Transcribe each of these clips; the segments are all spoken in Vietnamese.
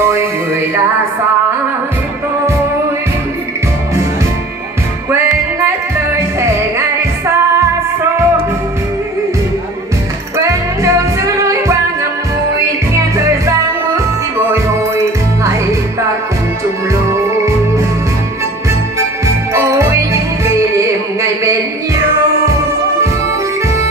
Ôi người đã xa tôi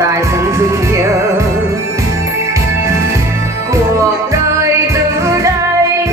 dài dần dừng nhớ cuộc đời từ đây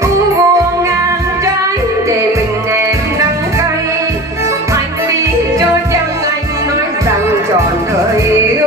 u buồn ngang trái để mình em nắng cay. Anh đi cho chăng anh nói rằng trọn đời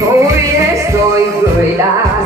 thôi hết rồi người đã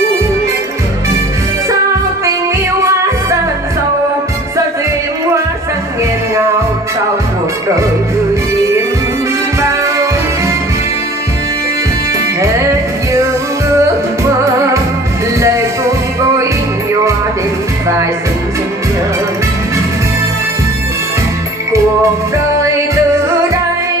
cuộc đời từ đây.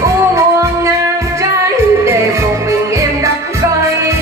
U buồn ngang trái để một mình em đắng cay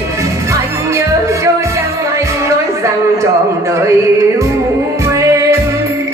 anh nhớ cho chăng anh nói rằng trọn đời yêu em?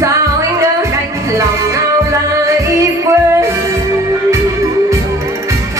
Sao anh nỡ đành lòng nào lại quên?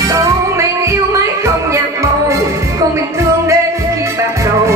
Câu mình yêu mãi không nhạt màu, không bình thương đến khi bạc đầu.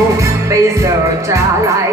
Bây giờ trả lại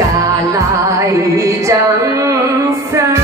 trả lại chẳng sao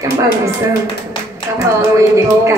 cảm ơn sơn cảm ơn Nguyên những cô.